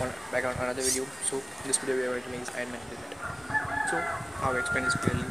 on back on another video so this video we are going to make is Iron Man helmet so how I explain this clearly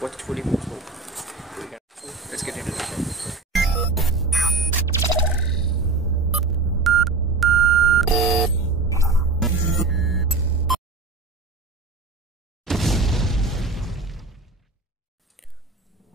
watch it fully so, so let's get into it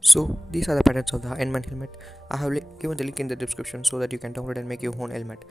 So these are the patterns of the Iron Man helmet. I have given the link in the description so that you can download and make your own helmet.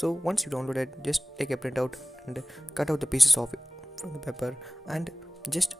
So once you download it, just take a printout and cut out the pieces of it from the paper and just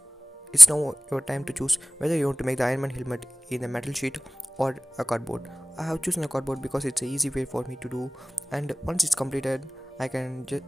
it's now your time to choose whether you want to make the Iron Man helmet in a metal sheet or a cardboard. I have chosen a cardboard because it's a easy way for me to do and once it's completed I can just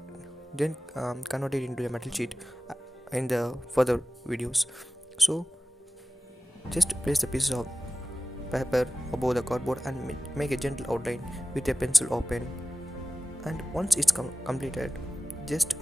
then um, convert it into a metal sheet uh, in the further videos. So just place the pieces of paper above the cardboard and make a gentle outline with a pencil or pen. And once it's com- completed, just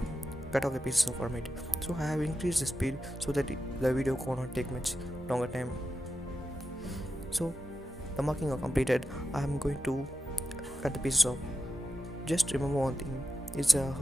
cut off the pieces of format. So I have increased the speed so that the video cannot take much longer time. So the marking are completed. I am going to cut the pieces off. Just remember one thing: it's a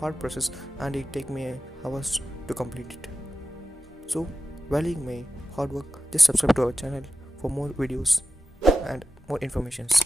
hard process and it take me hours to complete it. So valuing my hard work, just subscribe to our channel for more videos and more informations.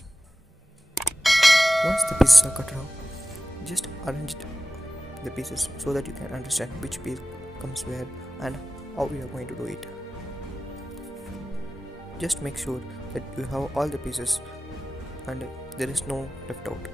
Once the pieces are cut out, just arrange the pieces so that you can understand which piece comes where and how we are going to do it. Just make sure that you have all the pieces and there is no left out.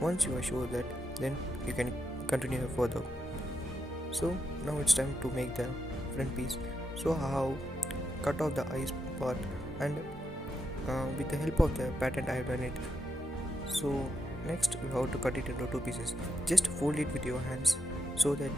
Once you are sure that, then you can continue further. So now it's time to make the front piece so have cut off the eyes part and uh, with the help of the patent I have done it so next you have to cut it into two pieces. Just fold it with your hands so that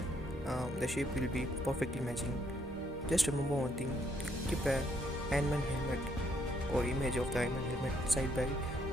um, the shape will be perfectly matching. Just remember one thing. Keep a Iron Man helmet or image of the Iron Man helmet side by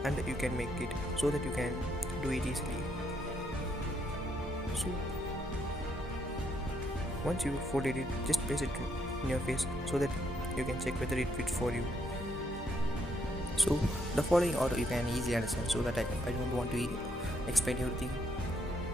and you can make it so that you can do it easily. So once you folded it just place it in your face so that you can check whether it fits for you so the following order you can easily understand so that I, I don't want to explain everything.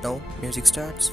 Now music starts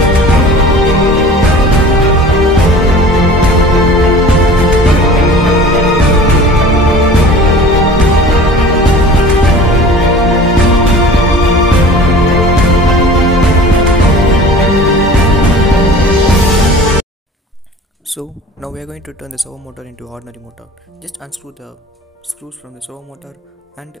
So now we are going to turn the servo motor into ordinary motor. Just unscrew the screws from the servo motor and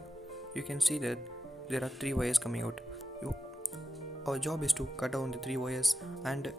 you can see that there are three wires coming out. You, our job is to cut down the three wires and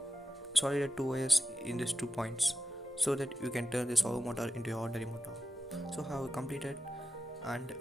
solder two wires in these two points so that you can turn the servo motor into an ordinary motor. So I have completed and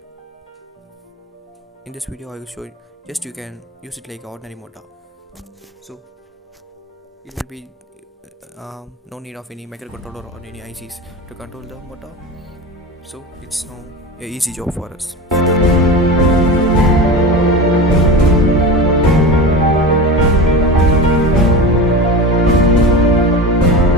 in this video I will show you just you can use it like ordinary motor so it will be um, no need of any microcontroller or any ICs to control the motor. So it's now a easy job for us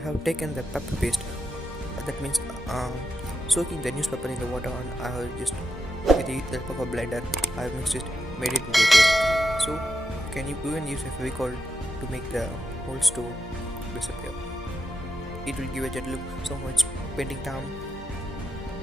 have taken the pepper paste. That means uh, soaking the newspaper in the water and I have just with the help of a blender I have mixed it made it into a paste. So can you even use a Fevicol to make the whole stove disappear? It will give a jet look. So much painting time.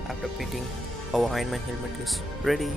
After painting our Iron Man helmet is ready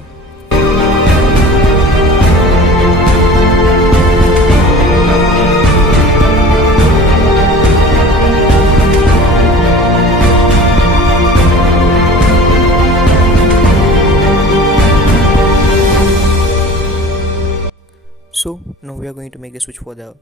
now we are going to make the switch for the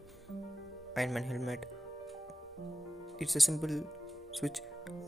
Iron Man helmet. It's a simple switch.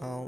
Uh,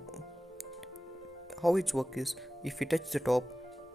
how it works is if we touch the top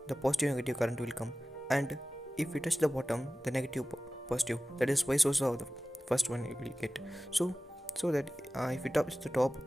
the positive negative current will come. And if we touch the bottom the positive. That is vice versa of the first one you will get. So so that uh, if we touch the top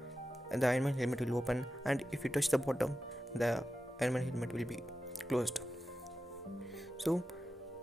the Iron Man helmet will open. And if you touch the bottom the Iron Man helmet will be closed. So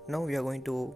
now we are going to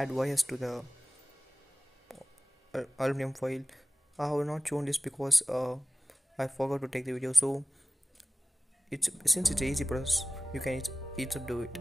add wires to the uh, aluminum foil. I have not shown this because uh, I forgot to take the video. So it's since it's an easy process you can each do it.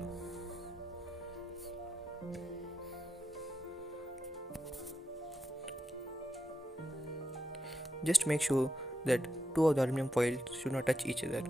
Just make sure that two of the aluminum foils should not touch each other.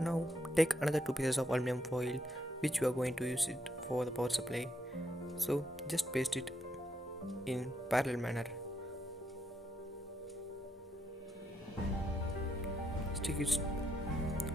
Now take another two pieces of aluminum foil which we are going to use it for the power supply. So just paste it in parallel manner. Stick it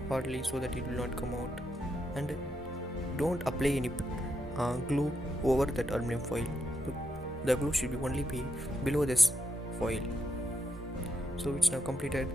hardly so that it will not come out. And don't apply any uh, glue over that aluminum foil. The glue should be only be below this foil. So it's now completed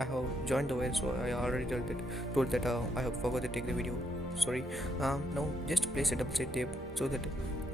I have joined the wire so I already told that, told that uh, I have forgot to take the video. Sorry. Um, now just place a double side tape so that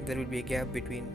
there will be a gap between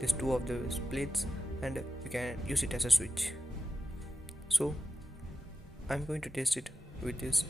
these two of the plates and you can use it as a switch. So I'm going to test it with this.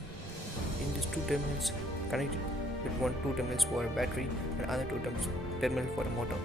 In these two terminals connected with one two terminals for a battery and other two terminals terminal for a motor.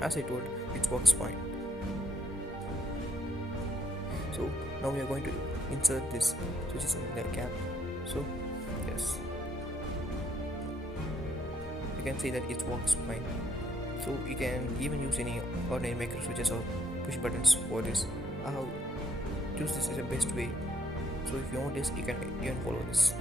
As I told it works fine so now we are going to insert this switches in the gap. So yes. You can see that it works fine. So you can even use any ordinary micro switches or push buttons for this. I have choose this as the best way. So if you want this you can even follow this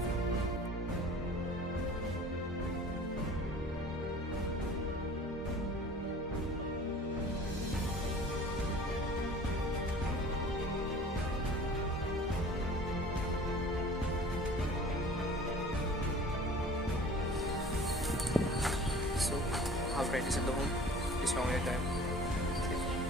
Try at the home it's now your time.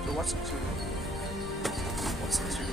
So what's next do what's next to do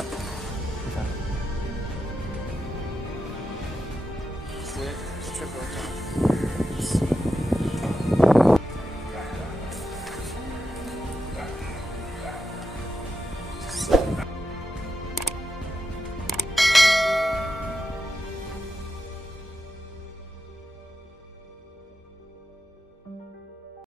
Where strip